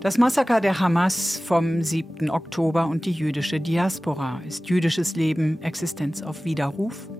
Das Massaker der Hamas vom 7. Oktober und die jüdische Diaspora. Ist jüdisches Leben Existenz auf Widerruf?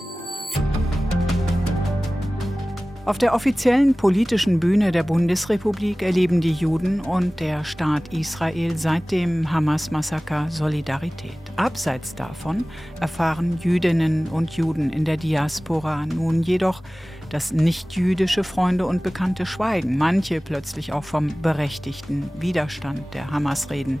Auf der offiziellen politischen Bühne der Bundesrepublik erleben die Juden und der Staat Israel seit dem Hamas-Massaker Solidarität. Abseits davon erfahren Jüdinnen und Juden in der Diaspora nun jedoch, dass nichtjüdische Freunde und Bekannte schweigen, manche plötzlich auch vom berechtigten Widerstand der Hamas reden.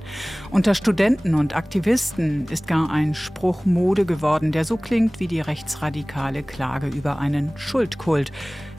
Unter Studenten und Aktivisten ist gar ein Spruch Mode geworden, der so klingt wie die rechtsradikale Klage über einen Schuldkult.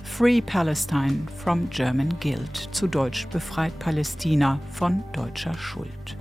Free Palestine from German Guilt, zu Deutsch befreit Palästina von deutscher Schuld.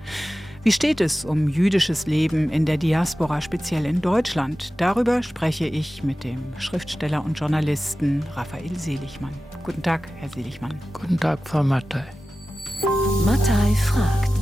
Wie steht es um jüdisches Leben in der Diaspora, speziell in Deutschland? Darüber spreche ich mit dem Schriftsteller und Journalisten Raphael Seligmann. Guten Tag, Herr Seligmann. Guten Tag, Frau Mattei. Mattei fragt.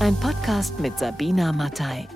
Ein Podcast mit Sabina Mattei.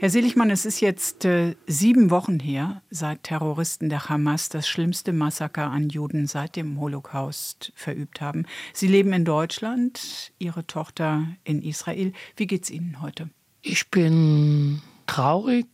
Herr Seligmann, es ist jetzt äh, sieben Wochen her, seit Terroristen der Hamas das schlimmste Massaker an Juden seit dem Holocaust verübt haben. Sie leben in Deutschland, Ihre Tochter in Israel. Wie geht's Ihnen heute? Ich bin traurig,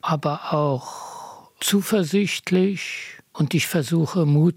aber auch zuversichtlich und ich versuche Mut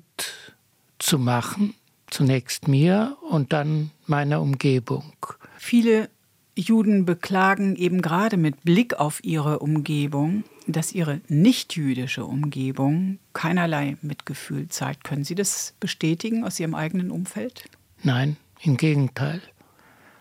zu machen. Zunächst mir und dann meiner Umgebung. Viele Juden beklagen eben gerade mit Blick auf ihre Umgebung, dass ihre nichtjüdische Umgebung keinerlei Mitgefühl zeigt. Können Sie das bestätigen aus Ihrem eigenen Umfeld? Nein, im Gegenteil.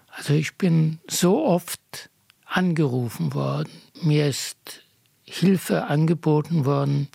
Also ich bin so oft angerufen worden, mir ist Hilfe angeboten worden,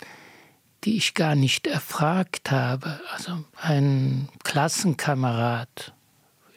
die ich gar nicht erfragt habe. Also ein Klassenkamerad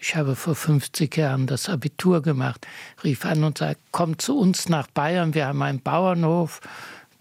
ich habe vor 50 Jahren das Abitur gemacht, rief an und sagte, komm zu uns nach Bayern, wir haben einen Bauernhof,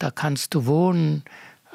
da kannst du wohnen.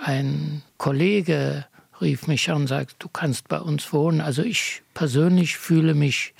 Ein Kollege rief mich an und sagte, du kannst bei uns wohnen. Also ich persönlich fühle mich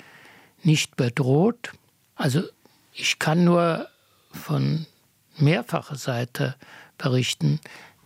nicht bedroht. Also ich kann nur von mehrfacher Seite berichten,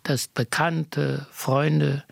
dass Bekannte, Freunde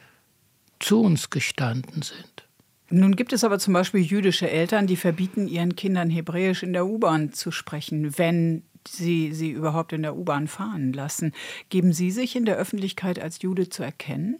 zu uns gestanden sind. Nun gibt es aber zum Beispiel jüdische Eltern, die verbieten ihren Kindern Hebräisch in der U-Bahn zu sprechen, wenn sie sie überhaupt in der U-Bahn fahren lassen. Geben Sie sich in der Öffentlichkeit als Jude zu erkennen?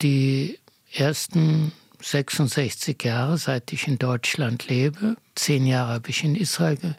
Die ersten 66 Jahre, seit ich in Deutschland lebe, zehn Jahre habe ich in Israel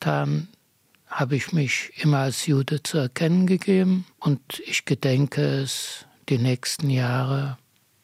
getan, habe ich mich immer als Jude zu erkennen gegeben und ich gedenke es die nächsten Jahre,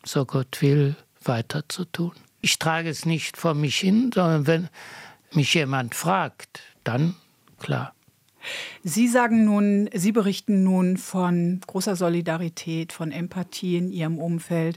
so Gott will, weiter zu tun. Ich trage es nicht vor mich hin, sondern wenn mich jemand fragt, dann klar. Sie sagen nun, Sie berichten nun von großer Solidarität, von Empathie in Ihrem Umfeld.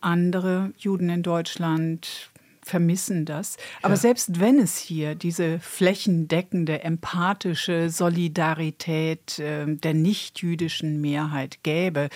Andere Juden in Deutschland vermissen das. Aber ja. selbst wenn es hier diese flächendeckende, empathische Solidarität äh, der nichtjüdischen Mehrheit gäbe,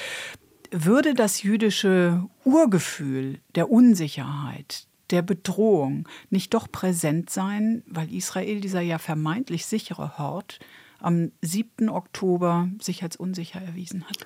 würde das jüdische Urgefühl der Unsicherheit, der Bedrohung nicht doch präsent sein, weil Israel, dieser ja vermeintlich sichere Hort, am 7. Oktober sich als unsicher erwiesen hat?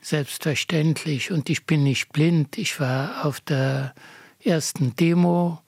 Selbstverständlich. Und ich bin nicht blind. Ich war auf der ersten Demo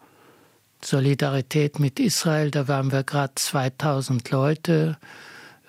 Solidarität mit Israel. Da waren wir gerade 2000 Leute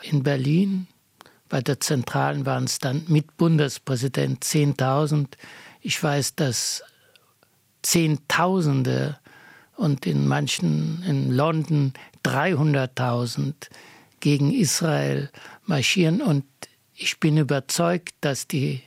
in Berlin. Bei der Zentralen waren es dann mit Bundespräsident 10.000. Ich weiß, dass Zehntausende und in manchen, in London 300.000 gegen Israel marschieren. Und ich bin überzeugt, dass die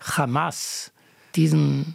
Hamas diesen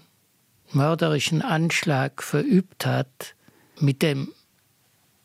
mörderischen Anschlag verübt hat, mit dem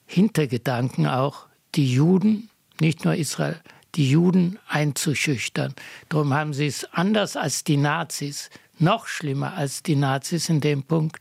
Hintergedanken auch, die Juden, nicht nur Israel, die Juden einzuschüchtern. Darum haben sie es anders als die Nazis, noch schlimmer als die Nazis in dem Punkt,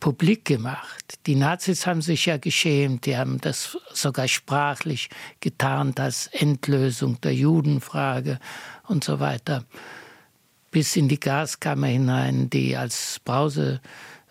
publik gemacht. Die Nazis haben sich ja geschämt, die haben das sogar sprachlich getarnt als Endlösung der Judenfrage und so weiter. Bis in die Gaskammer hinein, die als Brause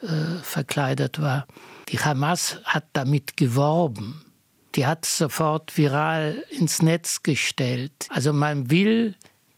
äh, verkleidet war. Die Hamas hat damit geworben die hat sofort viral ins Netz gestellt. Also man will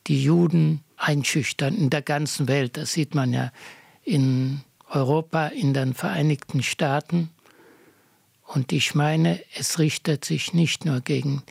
die Juden einschüchtern in der ganzen Welt. Das sieht man ja in Europa, in den Vereinigten Staaten. Und ich meine, es richtet sich nicht nur gegen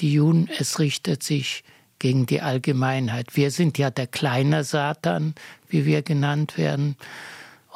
die Juden, es richtet sich gegen die Allgemeinheit. Wir sind ja der kleine Satan, wie wir genannt werden.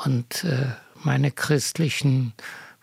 Und äh, meine christlichen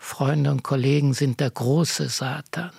Freunde und Kollegen sind der große Satan.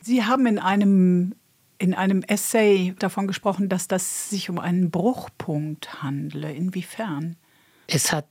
Sie haben in einem, in einem Essay davon gesprochen, dass das sich um einen Bruchpunkt handle. Inwiefern? Es hat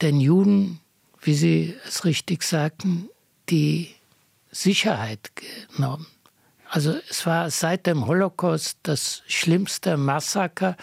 den Juden, wie Sie es richtig sagten, die Sicherheit genommen. Also es war seit dem Holocaust das schlimmste Massaker.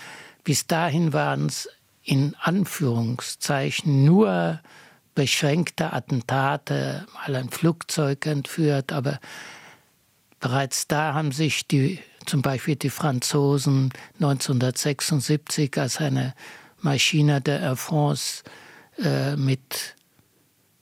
Bis dahin waren es in Anführungszeichen nur beschränkte Attentate, mal ein Flugzeug entführt, aber bereits da haben sich die, zum Beispiel die Franzosen 1976, als eine Maschine der Air France äh, mit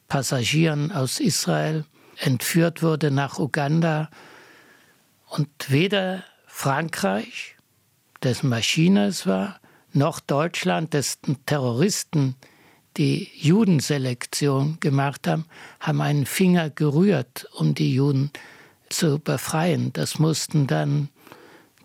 Passagieren aus Israel entführt wurde nach Uganda. Und weder Frankreich, dessen Maschine es war, noch Deutschland, dessen Terroristen die Judenselektion gemacht haben, haben einen Finger gerührt, um die Juden zu befreien. Das mussten dann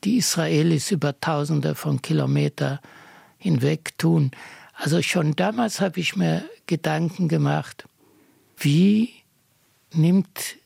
die Israelis über Tausende von Kilometern hinweg tun. Also schon damals habe ich mir Gedanken gemacht, wie nimmt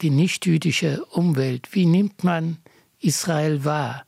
die nichtjüdische Umwelt, wie nimmt man Israel wahr?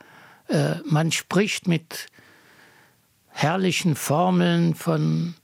Äh, man spricht mit herrlichen Formeln von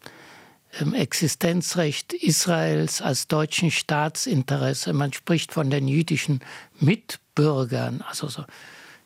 Existenzrecht Israels als deutschen Staatsinteresse. Man spricht von den jüdischen Mitbürgern. Also so,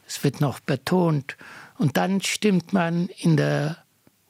es wird noch betont. Und dann stimmt man in der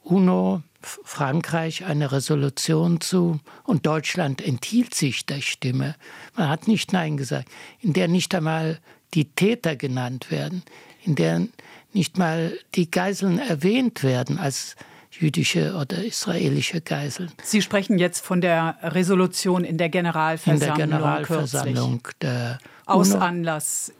UNO Frankreich eine Resolution zu und Deutschland enthielt sich der Stimme. Man hat nicht Nein gesagt, in der nicht einmal die Täter genannt werden, in der nicht mal die Geiseln erwähnt werden als jüdische oder israelische Geiseln. Sie sprechen jetzt von der Resolution in der Generalversammlung. In der Generalversammlung der aus Anlass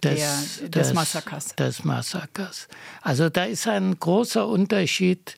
des, der, des, des Massakers. Des Massakers. Also da ist ein großer Unterschied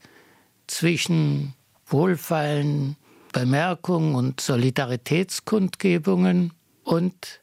zwischen wohlfeilen Bemerkungen und Solidaritätskundgebungen und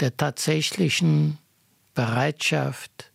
der tatsächlichen Bereitschaft,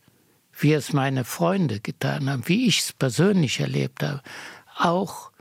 wie es meine Freunde getan haben, wie ich es persönlich erlebt habe, auch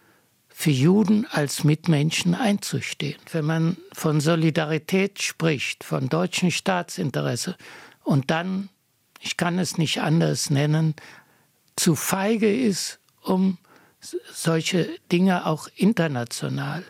für Juden als Mitmenschen einzustehen. Wenn man von Solidarität spricht, von deutschem Staatsinteresse und dann, ich kann es nicht anders nennen, zu feige ist, um solche Dinge auch international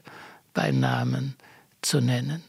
bei Namen zu nennen.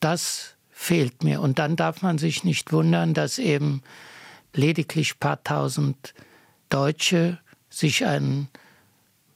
Das fehlt mir. Und dann darf man sich nicht wundern, dass eben lediglich ein paar tausend Deutsche sich ein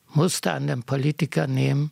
Muster an den Politikern nehmen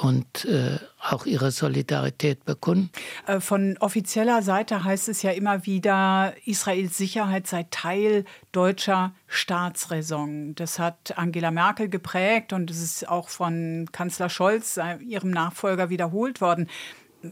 und äh, auch ihre Solidarität bekunden. Äh, von offizieller Seite heißt es ja immer wieder, Israels Sicherheit sei Teil deutscher Staatsräson. Das hat Angela Merkel geprägt und es ist auch von Kanzler Scholz, äh, ihrem Nachfolger, wiederholt worden.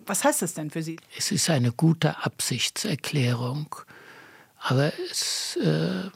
Was heißt das denn für Sie? Es ist eine gute Absichtserklärung. Aber es, äh,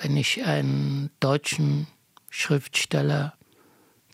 wenn ich einen deutschen Schriftsteller,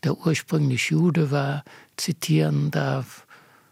der ursprünglich Jude war, zitieren darf,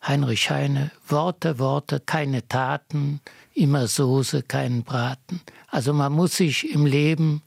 Heinrich Heine, Worte, Worte, keine Taten, immer Soße, keinen Braten. Also man muss sich im Leben,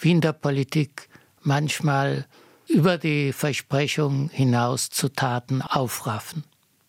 wie in der Politik, manchmal über die Versprechung hinaus zu Taten aufraffen.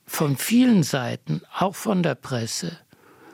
Von vielen Seiten, auch von der Presse,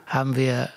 haben wir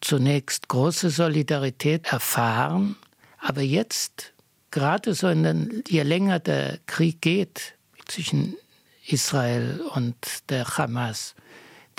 zunächst große Solidarität erfahren, aber jetzt, gerade so in den, je länger der Krieg geht zwischen Israel und der Hamas,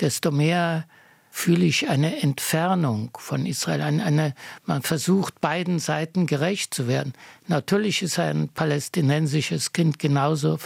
desto mehr fühle ich eine Entfernung von Israel. Eine, eine, man versucht, beiden Seiten gerecht zu werden. Natürlich ist ein palästinensisches Kind genauso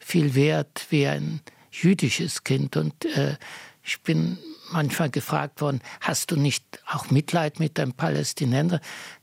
viel wert wie ein jüdisches Kind. Und äh, ich bin manchmal gefragt worden, hast du nicht auch Mitleid mit dem Palästinenser?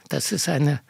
Das ist eine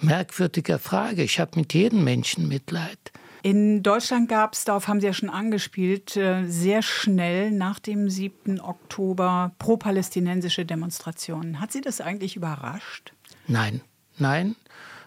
merkwürdige Frage. Ich habe mit jedem Menschen Mitleid. In Deutschland gab es, darauf haben Sie ja schon angespielt, äh, sehr schnell nach dem 7. Oktober pro-palästinensische Demonstrationen. Hat Sie das eigentlich überrascht? Nein, nein.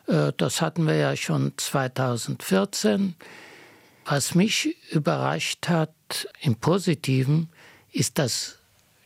Äh, das hatten wir ja schon 2014. Was mich überrascht hat im Positiven, ist, dass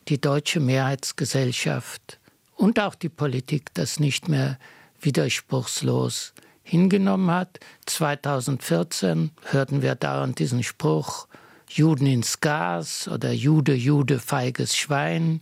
die deutsche Mehrheitsgesellschaft und auch die Politik das nicht mehr widerspruchslos hingenommen hat. 2014 hörten wir dauernd diesen Spruch, Juden ins Gas oder Jude, Jude, feiges Schwein.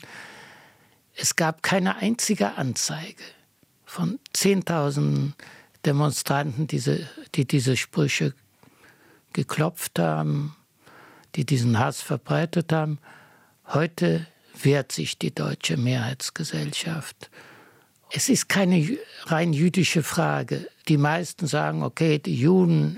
Es gab keine einzige Anzeige von 10.000 Demonstranten, diese, die diese Sprüche geklopft haben, die diesen Hass verbreitet haben. Heute wehrt sich die deutsche Mehrheitsgesellschaft. Es ist keine rein jüdische Frage. Die meisten sagen, okay, die Juden,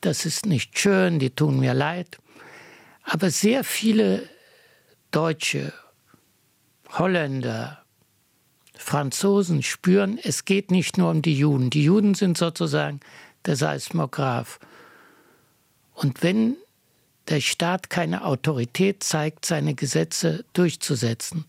das ist nicht schön, die tun mir leid. Aber sehr viele Deutsche, Holländer, Franzosen spüren, es geht nicht nur um die Juden. Die Juden sind sozusagen der Seismograph. Und wenn der Staat keine Autorität zeigt, seine Gesetze durchzusetzen,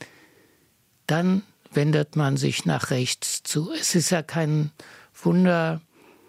dann wendet man sich nach rechts zu. Es ist ja kein Wunder,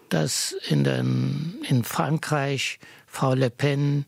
dass in, den, in Frankreich Frau Le Pen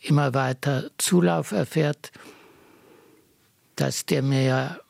immer weiter Zulauf erfährt, dass der mir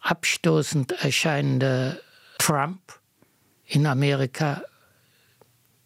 abstoßend erscheinende Trump in Amerika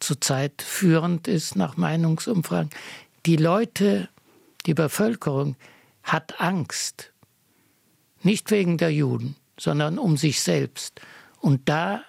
zurzeit führend ist nach Meinungsumfragen. Die Leute, die Bevölkerung hat Angst. Nicht wegen der Juden, sondern um sich selbst. Und da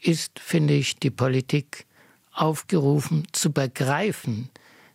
ist, finde ich, die Politik aufgerufen zu begreifen,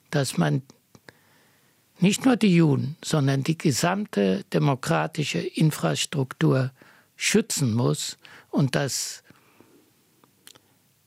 dass man nicht nur die Juden, sondern die gesamte demokratische Infrastruktur schützen muss und dass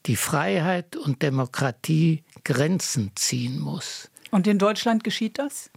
die Freiheit und Demokratie Grenzen ziehen muss. Und in Deutschland geschieht das?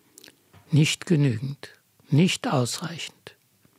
Nicht genügend, nicht ausreichend.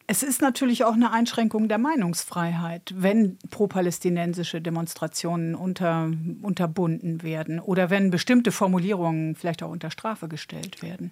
Es ist natürlich auch eine Einschränkung der Meinungsfreiheit, wenn pro-palästinensische Demonstrationen unter, unterbunden werden oder wenn bestimmte Formulierungen vielleicht auch unter Strafe gestellt werden.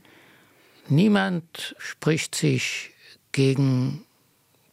Niemand spricht sich gegen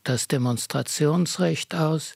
das Demonstrationsrecht aus.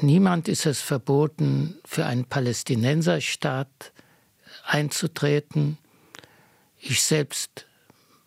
Niemand ist es verboten, für einen Palästinenserstaat einzutreten. Ich selbst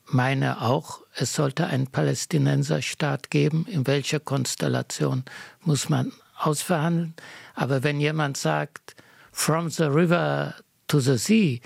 meine auch, es sollte einen Palästinenserstaat geben. In welcher Konstellation muss man ausverhandeln. Aber wenn jemand sagt, from the river to the sea,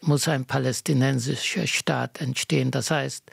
muss ein palästinensischer Staat entstehen. Das heißt,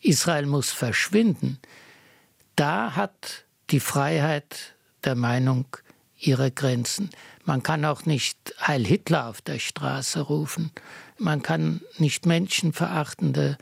Israel muss verschwinden. Da hat die Freiheit der Meinung ihre Grenzen. Man kann auch nicht Heil Hitler auf der Straße rufen. Man kann nicht menschenverachtende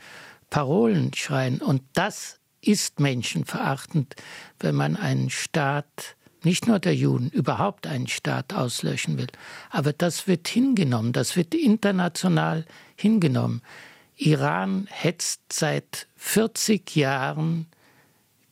Parolen schreien. Und das ist menschenverachtend, wenn man einen Staat, nicht nur der Juden, überhaupt einen Staat auslöschen will. Aber das wird hingenommen, das wird international hingenommen. Iran hetzt seit 40 Jahren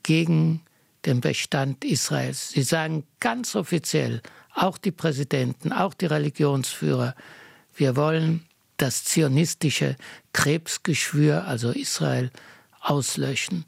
gegen den Bestand Israels. Sie sagen ganz offiziell, auch die Präsidenten, auch die Religionsführer, wir wollen das zionistische Krebsgeschwür, also Israel, auslöschen.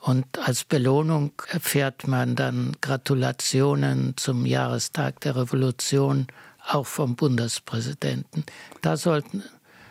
Und als Belohnung erfährt man dann Gratulationen zum Jahrestag der Revolution, auch vom Bundespräsidenten. Da sollten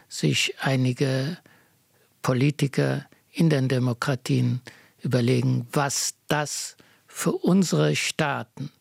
sich einige Politiker in den Demokratien überlegen, was das für unsere Staaten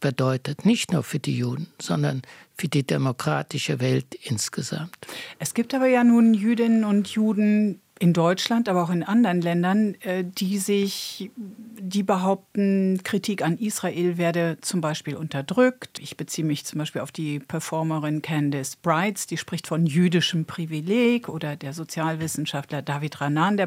bedeutet, nicht nur für die Juden, sondern für die demokratische Welt insgesamt. Es gibt aber ja nun Jüdinnen und Juden, in Deutschland, aber auch in anderen Ländern, äh, die sich, die behaupten, Kritik an Israel werde zum Beispiel unterdrückt. Ich beziehe mich zum Beispiel auf die Performerin Candice Brights, die spricht von jüdischem Privileg oder der Sozialwissenschaftler David Ranan, der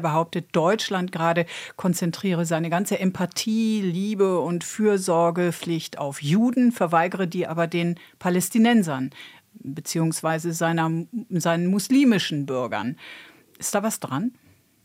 behauptet, Deutschland gerade konzentriere seine ganze Empathie, Liebe und Fürsorgepflicht auf Juden, verweigere die aber den Palästinensern beziehungsweise seiner, seinen muslimischen Bürgern. Ist da was dran?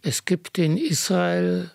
Es gibt in Israel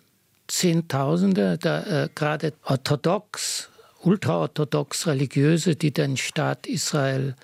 Zehntausende, da, äh, gerade orthodox, ultraorthodox Religiöse, die den Staat Israel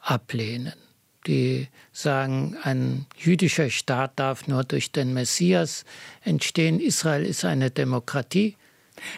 ablehnen. Die sagen, ein jüdischer Staat darf nur durch den Messias entstehen. Israel ist eine Demokratie.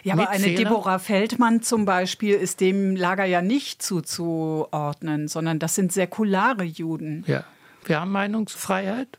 Ja, aber eine Fehler. Deborah Feldmann zum Beispiel ist dem Lager ja nicht zuzuordnen, sondern das sind säkulare Juden. Ja, wir haben Meinungsfreiheit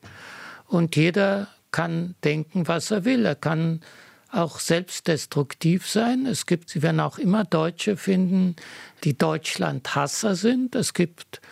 und jeder kann denken, was er will. Er kann auch selbstdestruktiv sein. Es gibt, Sie werden auch immer Deutsche finden, die Deutschland-Hasser sind. Es gibt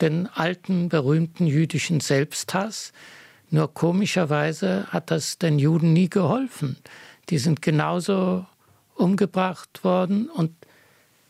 den alten, berühmten jüdischen Selbsthass. Nur komischerweise hat das den Juden nie geholfen. Die sind genauso umgebracht worden und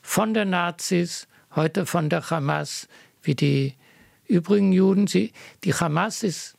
von den Nazis, heute von der Hamas, wie die übrigen Juden. Sie, die Hamas ist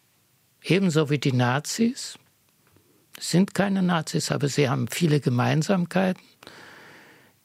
ebenso wie die Nazis, sind keine Nazis, aber sie haben viele Gemeinsamkeiten.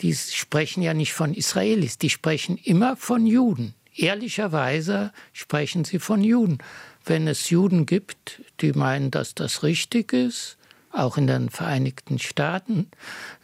Die sprechen ja nicht von Israelis, die sprechen immer von Juden. Ehrlicherweise sprechen sie von Juden. Wenn es Juden gibt, die meinen, dass das richtig ist, auch in den Vereinigten Staaten,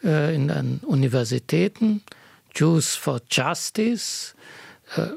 äh, in den Universitäten, Jews for Justice, äh,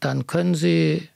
dann können sie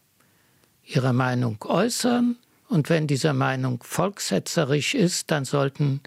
ihre Meinung äußern. Und wenn diese Meinung volkssetzerisch ist, dann sollten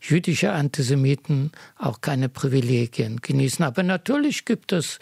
jüdische Antisemiten auch keine Privilegien genießen. Aber natürlich gibt es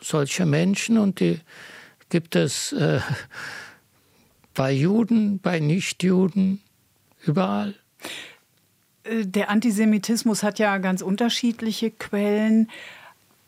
solche Menschen und die gibt es äh, bei Juden, bei Nichtjuden, überall. Äh, der Antisemitismus hat ja ganz unterschiedliche Quellen.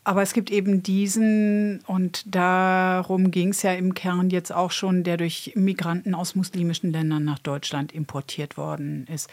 Aber es gibt eben diesen, und darum ging es ja im Kern jetzt auch schon, der durch Migranten aus muslimischen Ländern nach Deutschland importiert worden ist.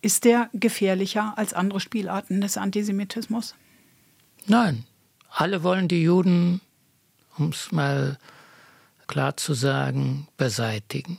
Ist der gefährlicher als andere Spielarten des Antisemitismus? Nein. Alle wollen die Juden, um es mal klar zu sagen, beseitigen.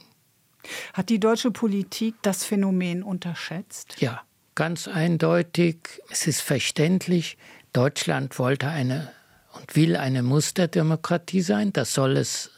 Hat die deutsche Politik das Phänomen unterschätzt? Ja, ganz eindeutig. Es ist verständlich, Deutschland wollte eine und will eine Musterdemokratie sein. Das soll es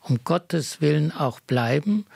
um Gottes Willen auch bleiben.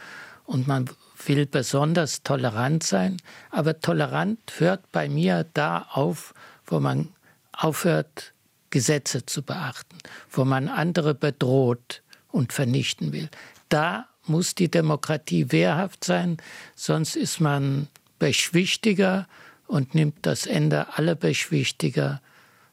Und man will besonders tolerant sein. Aber tolerant hört bei mir da auf, wo man aufhört, Gesetze zu beachten, wo man andere bedroht und vernichten will. Da muss die Demokratie wehrhaft sein, sonst ist man Beschwichtiger und nimmt das Ende aller Beschwichtiger.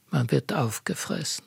Man wird aufgefressen.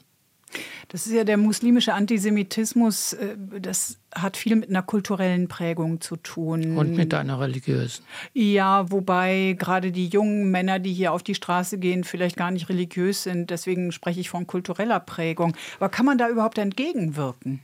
Das ist ja der muslimische Antisemitismus, äh, das hat viel mit einer kulturellen Prägung zu tun. Und mit einer religiösen. Ja, wobei gerade die jungen Männer, die hier auf die Straße gehen, vielleicht gar nicht religiös sind. Deswegen spreche ich von kultureller Prägung. Aber kann man da überhaupt entgegenwirken?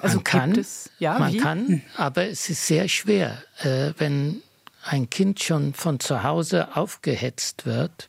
Also man kann, es, ja, man kann, hm. aber es ist sehr schwer, äh, wenn ein Kind schon von zu Hause aufgehetzt wird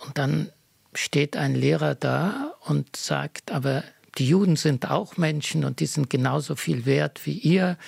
und dann steht ein Lehrer da und sagt, aber die Juden sind auch Menschen und die sind genauso viel wert wie ihr.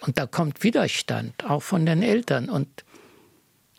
Und da kommt Widerstand, auch von den Eltern. Und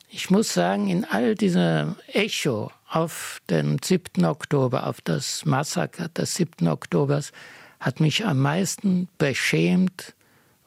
ich muss sagen, in all diesem Echo auf den 7. Oktober, auf das Massaker des 7. Oktobers, hat mich am meisten beschämt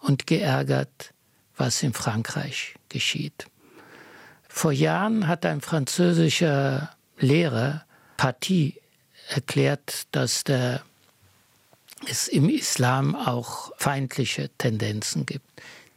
und geärgert, was in Frankreich geschieht. Vor Jahren hat ein französischer Lehrer Partie erklärt, dass der, es im Islam auch feindliche Tendenzen gibt.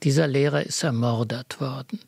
Dieser Lehrer ist ermordet worden.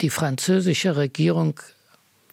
Die französische Regierung,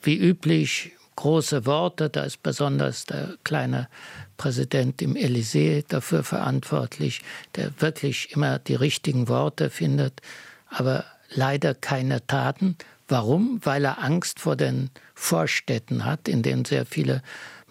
wie üblich, große Worte, da ist besonders der kleine Präsident im Élysée dafür verantwortlich, der wirklich immer die richtigen Worte findet, aber leider keine Taten. Warum? Weil er Angst vor den Vorstädten hat, in denen sehr viele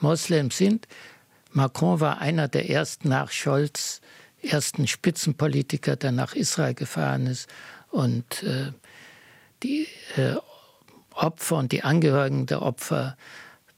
Moslems sind. Macron war einer der ersten nach Scholz, ersten Spitzenpolitiker, der nach Israel gefahren ist und äh, die äh, Opfer und die Angehörigen der Opfer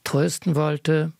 trösten wollte.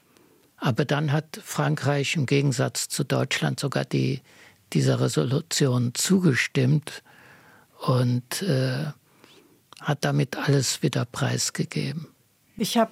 Aber dann hat Frankreich im Gegensatz zu Deutschland sogar die, dieser Resolution zugestimmt und äh, hat damit alles wieder preisgegeben. Ich habe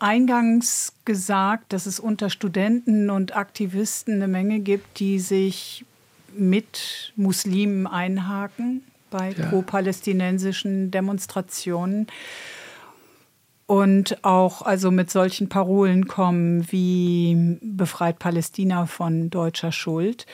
äh, eingangs gesagt, dass es unter Studenten und Aktivisten eine Menge gibt, die sich mit Muslimen einhaken bei ja. pro-palästinensischen Demonstrationen und auch also mit solchen Parolen kommen wie befreit Palästina von deutscher Schuld.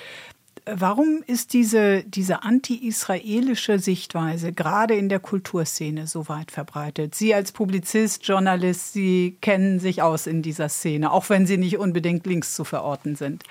Warum ist diese, diese anti-israelische Sichtweise gerade in der Kulturszene so weit verbreitet? Sie als Publizist, Journalist, Sie kennen sich aus in dieser Szene, auch wenn Sie nicht unbedingt links zu verorten sind.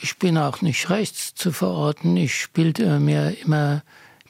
Ich bin auch nicht rechts zu verorten. Ich spielte mir immer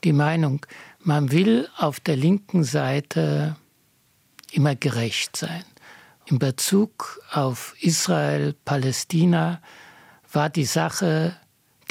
die Meinung, man will auf der linken Seite immer gerecht sein. In Bezug auf Israel, Palästina war die Sache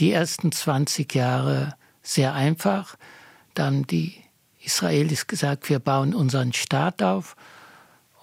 die ersten 20 Jahre sehr einfach. Da haben die Israelis gesagt, wir bauen unseren Staat auf.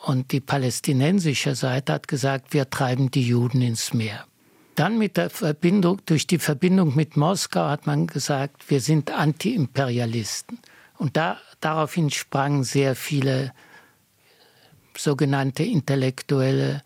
Und die palästinensische Seite hat gesagt, wir treiben die Juden ins Meer. Dann mit der Verbindung, durch die Verbindung mit Moskau hat man gesagt, wir sind Anti-Imperialisten. Und da, daraufhin sprangen sehr viele sogenannte Intellektuelle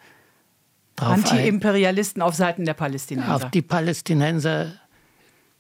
Anti-Imperialisten auf Seiten der Palästinenser. Auf die Palästinenser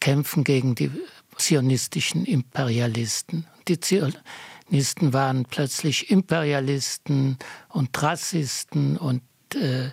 kämpfen gegen die zionistischen Imperialisten. Die Zionisten waren plötzlich Imperialisten und Rassisten und äh,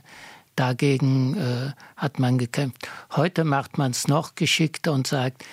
dagegen äh, hat man gekämpft. Heute macht man es noch geschickter und sagt,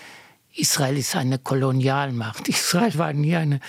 Israel ist eine Kolonialmacht. Israel war nie eine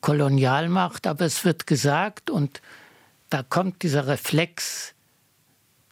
Kolonialmacht, aber es wird gesagt und da kommt dieser Reflex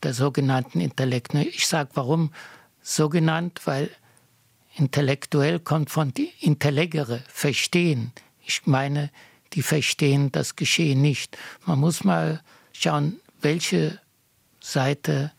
der sogenannten Intellekte. Ich sage warum so genannt, weil intellektuell die Intellegere, verstehen. Ich meine, die verstehen das Geschehen nicht. Man muss mal schauen, welche Seite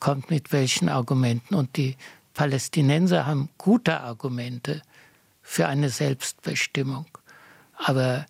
kommt mit welchen Argumenten. Und die Palästinenser haben gute Argumente für eine Selbstbestimmung. Aber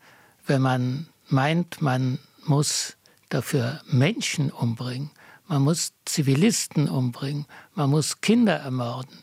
wenn man meint, man muss dafür Menschen umbringen, man muss Zivilisten umbringen, man muss Kinder ermorden,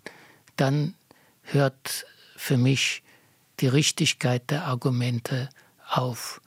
dann hört für mich die Richtigkeit der Argumente auf.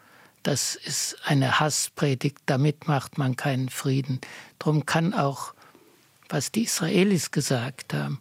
Das ist eine Hasspredigt, damit macht man keinen Frieden. Darum kann auch, was die Israelis gesagt haben,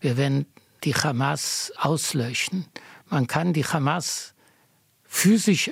wir werden die Hamas auslöschen. Man kann die Hamas physisch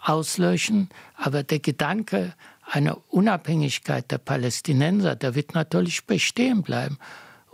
auslöschen, aber der Gedanke einer Unabhängigkeit der Palästinenser, der wird natürlich bestehen bleiben.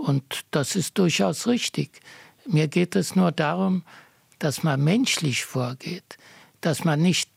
Und das ist durchaus richtig. Mir geht es nur darum, dass man menschlich vorgeht, dass man nicht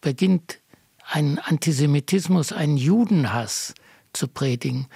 beginnt, einen Antisemitismus, einen Judenhass zu predigen.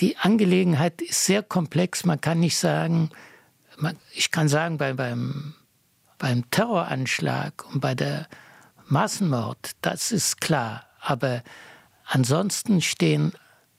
Die Angelegenheit ist sehr komplex. Man kann nicht sagen, ich kann sagen, bei, beim, beim Terroranschlag und bei der Massenmord, das ist klar. Aber ansonsten stehen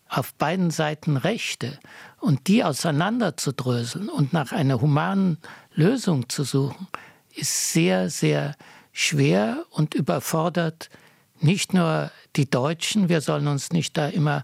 auf beiden Seiten Rechte und die auseinanderzudröseln und nach einer humanen Lösung zu suchen, ist sehr, sehr schwer und überfordert nicht nur die Deutschen, wir sollen uns nicht da immer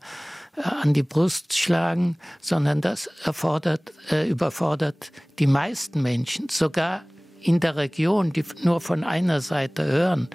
äh, an die Brust schlagen, sondern das erfordert, äh, überfordert die meisten Menschen, sogar in der Region, die nur von einer Seite hören,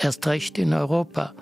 erst recht in Europa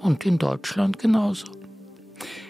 und in Deutschland genauso.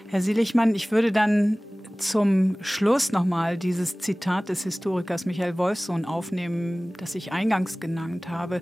Herr Sielichmann, ich würde dann zum Schluss nochmal dieses Zitat des Historikers Michael Wolfsohn aufnehmen, das ich eingangs genannt habe.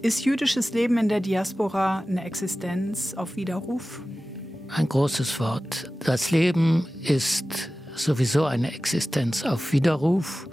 Ist jüdisches Leben in der Diaspora eine Existenz auf Widerruf? Ein großes Wort. Das Leben ist sowieso eine Existenz auf Widerruf.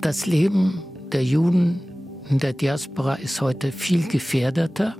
Das Leben der Juden in der Diaspora ist heute viel gefährdeter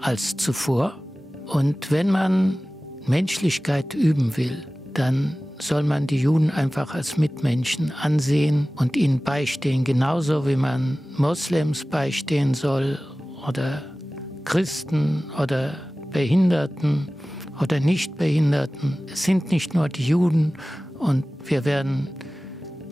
als zuvor. Und wenn man Menschlichkeit üben will, dann soll man die Juden einfach als Mitmenschen ansehen und ihnen beistehen, genauso wie man Moslems beistehen soll oder Christen oder Behinderten oder Nichtbehinderten. Es sind nicht nur die Juden und wir werden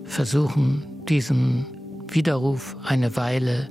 versuchen, diesem Widerruf eine Weile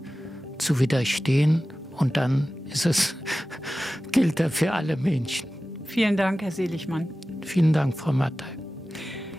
zu widerstehen und dann ist es, gilt er für alle Menschen. Vielen Dank, Herr Seligmann. Vielen Dank, Frau Mattei.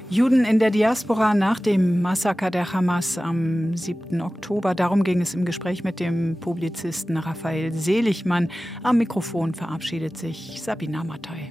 Juden in der Diaspora nach dem Massaker der Hamas am 7. Oktober. Darum ging es im Gespräch mit dem Publizisten Raphael Seligmann. Am Mikrofon verabschiedet sich Sabina Mattei.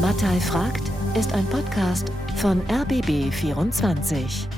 Mattei fragt ist ein Podcast von RBB24.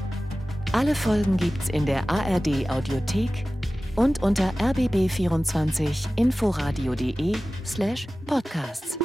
Alle Folgen gibt's in der ARD Audiothek und unter rbb24inforadio.de slash podcasts.